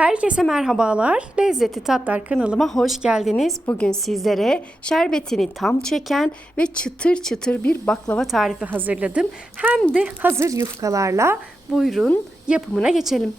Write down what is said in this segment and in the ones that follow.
Herkese merhabalar. Lezzeti Tatlar kanalıma hoş geldiniz. Bugün sizlere şerbetini tam çeken ve çıtır çıtır bir baklava tarifi hazırladım. Hem de hazır yufkalarla. Buyurun yapımına geçelim.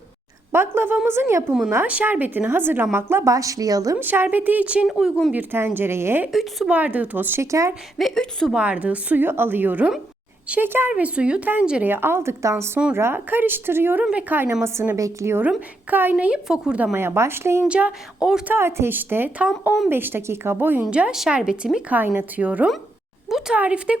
Baklavamızın yapımına şerbetini hazırlamakla başlayalım. Şerbeti için uygun bir tencereye 3 su bardağı toz şeker ve 3 su bardağı suyu alıyorum. Şeker ve suyu tencereye aldıktan sonra karıştırıyorum ve kaynamasını bekliyorum. Kaynayıp fokurdamaya başlayınca orta ateşte tam 15 dakika boyunca şerbetimi kaynatıyorum. Bu tarifte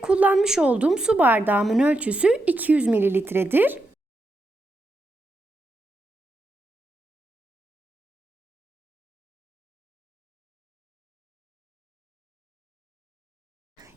kullanmış olduğum su bardağımın ölçüsü 200 mililitredir.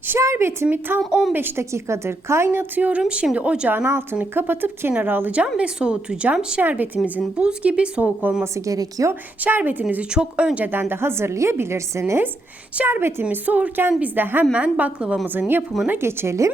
Şerbetimi tam 15 dakikadır kaynatıyorum. Şimdi ocağın altını kapatıp kenara alacağım ve soğutacağım. Şerbetimizin buz gibi soğuk olması gerekiyor. Şerbetinizi çok önceden de hazırlayabilirsiniz. Şerbetimiz soğurken biz de hemen baklavamızın yapımına geçelim.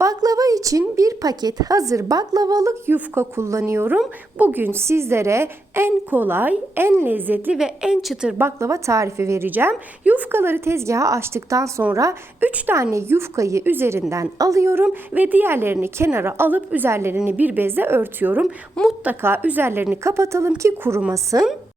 Baklava için bir paket hazır baklavalık yufka kullanıyorum. Bugün sizlere en kolay, en lezzetli ve en çıtır baklava tarifi vereceğim. Yufkaları tezgaha açtıktan sonra 3 tane yufkayı üzerinden alıyorum ve diğerlerini kenara alıp üzerlerini bir bezle örtüyorum. Mutlaka üzerlerini kapatalım ki kurumasın.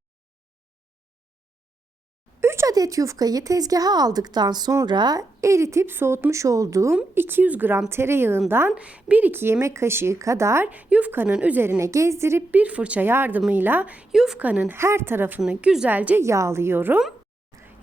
3 adet yufkayı tezgaha aldıktan sonra eritip soğutmuş olduğum 200 gram tereyağından 1-2 yemek kaşığı kadar yufkanın üzerine gezdirip bir fırça yardımıyla yufkanın her tarafını güzelce yağlıyorum.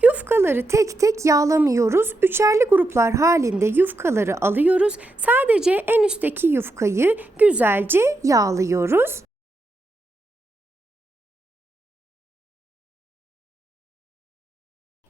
Yufkaları tek tek yağlamıyoruz. Üçerli gruplar halinde yufkaları alıyoruz. Sadece en üstteki yufkayı güzelce yağlıyoruz.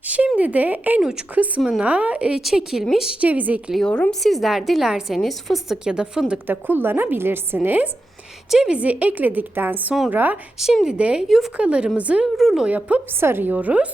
Şimdi de en uç kısmına e, çekilmiş ceviz ekliyorum. Sizler dilerseniz fıstık ya da fındık da kullanabilirsiniz. Cevizi ekledikten sonra şimdi de yufkalarımızı rulo yapıp sarıyoruz.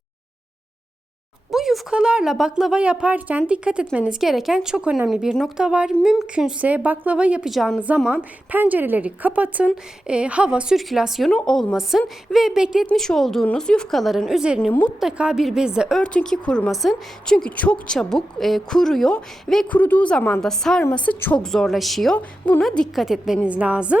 Bu yufkalarla baklava yaparken dikkat etmeniz gereken çok önemli bir nokta var. Mümkünse baklava yapacağınız zaman pencereleri kapatın, e, hava sirkülasyonu olmasın ve bekletmiş olduğunuz yufkaların üzerini mutlaka bir bezle örtün ki kurumasın. Çünkü çok çabuk e, kuruyor ve kuruduğu zaman da sarması çok zorlaşıyor. Buna dikkat etmeniz lazım.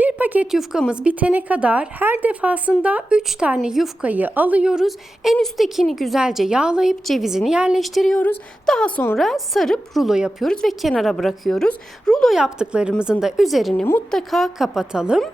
Bir paket yufkamız bitene kadar her defasında 3 tane yufkayı alıyoruz. En üsttekini güzelce yağlayıp cevizini yerleştiriyoruz. Daha sonra sarıp rulo yapıyoruz ve kenara bırakıyoruz. Rulo yaptıklarımızın da üzerini mutlaka kapatalım.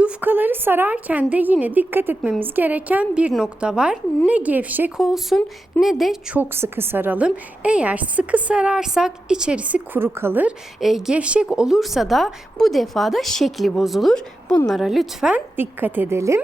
Yufkaları sararken de yine dikkat etmemiz gereken bir nokta var. Ne gevşek olsun ne de çok sıkı saralım. Eğer sıkı sararsak içerisi kuru kalır. E, gevşek olursa da bu defa da şekli bozulur. Bunlara lütfen dikkat edelim.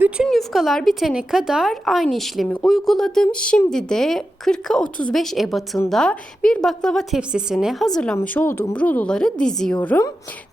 Bütün yufkalar bitene kadar aynı işlemi uyguladım. Şimdi de 40'a 35 ebatında bir baklava tepsisine hazırlamış olduğum ruloları diziyorum.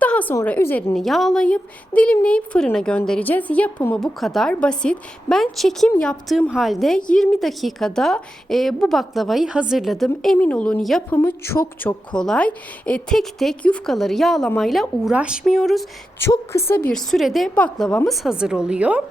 Daha sonra üzerini yağlayıp dilimleyip fırına göndereceğiz. Yapımı bu kadar basit. Ben çekim yaptığım halde 20 dakikada e, bu baklavayı hazırladım. Emin olun yapımı çok çok kolay. E, tek tek yufkaları yağlamayla uğraşmıyoruz. Çok kısa bir sürede baklavamız hazır oluyor.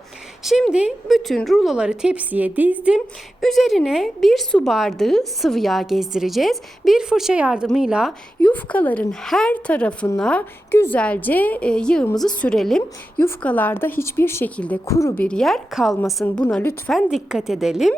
Şimdi bütün ruloları tepsiye dizdim. Üzerine bir su bardağı sıvı yağ gezdireceğiz. Bir fırça yardımıyla yufkaların her tarafına güzelce e, yağımızı sürelim. Yufkalarda hiçbir şekilde kuru bir yer kalmasın. Buna lütfen dikkat edelim.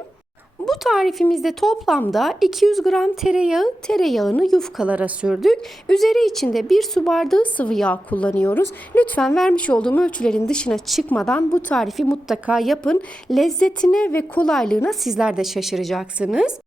Bu tarifimizde toplamda 200 gram tereyağı, tereyağını yufkalara sürdük. Üzeri içinde bir su bardağı sıvı yağ kullanıyoruz. Lütfen vermiş olduğum ölçülerin dışına çıkmadan bu tarifi mutlaka yapın. Lezzetine ve kolaylığına sizler de şaşıracaksınız.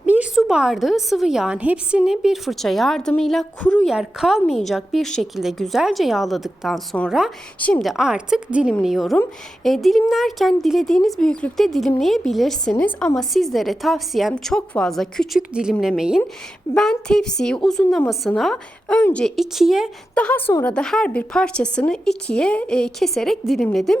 Bir su bardağı sıvı yağın hepsini bir fırça yardımıyla kuru yer kalmayacak bir şekilde güzelce yağladıktan sonra şimdi artık dilimliyorum. E, dilimlerken dilediğiniz büyüklükte dilimleyebilirsiniz ama sizlere tavsiyem çok fazla küçük dilimlemeyin. Ben tepsiyi uzunlamasına önce ikiye daha sonra da her bir parçasını ikiye e, keserek dilimledim.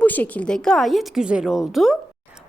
Bu şekilde gayet güzel oldu.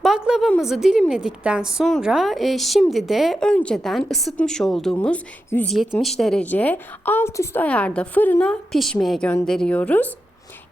Baklavamızı dilimledikten sonra e, şimdi de önceden ısıtmış olduğumuz 170 derece alt üst ayarda fırına pişmeye gönderiyoruz.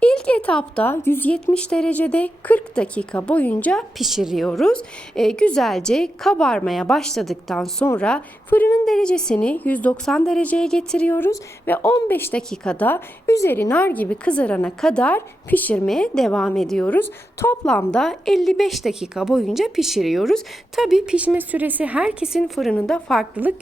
İlk etapta 170 derecede 40 dakika boyunca pişiriyoruz. E, güzelce kabarmaya başladıktan sonra fırının derecesini 190 dereceye getiriyoruz ve 15 dakikada üzeri nar gibi kızarana kadar pişirmeye devam ediyoruz. Toplamda 55 dakika boyunca pişiriyoruz. Tabi pişme süresi herkesin fırınında farklılık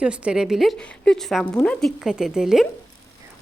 gösterebilir. Lütfen buna dikkat edelim.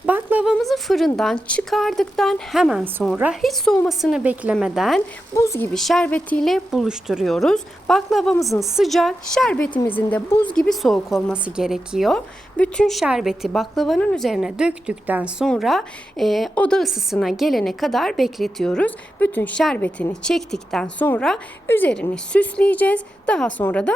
Baklavamızı fırından çıkardıktan hemen sonra hiç soğumasını beklemeden buz gibi şerbetiyle buluşturuyoruz. Baklavamızın sıcak, şerbetimizin de buz gibi soğuk olması gerekiyor. Bütün şerbeti baklavanın üzerine döktükten sonra e, oda ısısına gelene kadar bekletiyoruz. Bütün şerbetini çektikten sonra üzerini süsleyeceğiz. Daha sonra da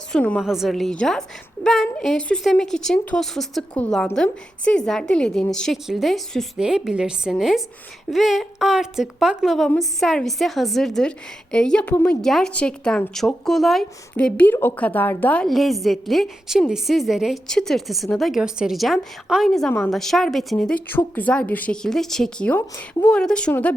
sunuma hazırlayacağız. Ben e, süslemek için toz fıstık kullandım. Sizler dilediğiniz şekilde süsleyebilirsiniz. Ve artık baklavamız servise hazırdır. E, yapımı gerçekten çok kolay ve bir o kadar da lezzetli. Şimdi sizlere çıtırtısını da göstereceğim. Aynı zamanda şerbetini de çok güzel bir şekilde çekiyor. Bu arada şunu da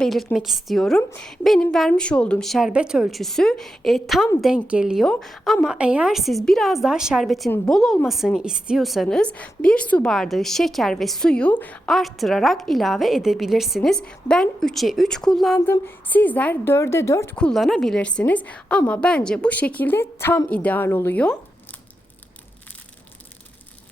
belirtmek istiyorum. Benim vermiş olduğum şerbet ölçüsü e, tam denk geliyor. Ama eğer siz biraz daha şerbetin bol olmasını istiyorsanız bir su bardağı şeker ve suyu arttırarak ilave edebilirsiniz. Ben 3'e 3 kullandım. Sizler 4'e 4 kullanabilirsiniz. Ama bence bu şekilde tam ideal oluyor.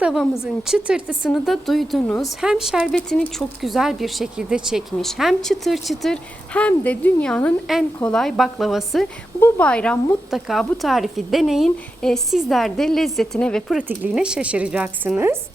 Baklavamızın çıtırtısını da duydunuz. Hem şerbetini çok güzel bir şekilde çekmiş, hem çıtır çıtır hem de dünyanın en kolay baklavası. Bu bayram mutlaka bu tarifi deneyin. Ee, sizler de lezzetine ve pratikliğine şaşıracaksınız.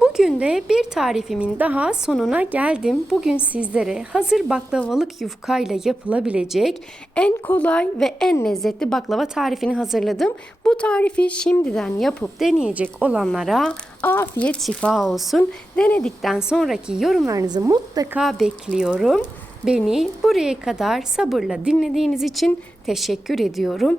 Bugün de bir tarifimin daha sonuna geldim. Bugün sizlere hazır baklavalık yufkayla yapılabilecek en kolay ve en lezzetli baklava tarifini hazırladım. Bu tarifi şimdiden yapıp deneyecek olanlara afiyet şifa olsun. Denedikten sonraki yorumlarınızı mutlaka bekliyorum. Beni buraya kadar sabırla dinlediğiniz için teşekkür ediyorum.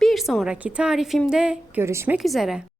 Bir sonraki tarifimde görüşmek üzere.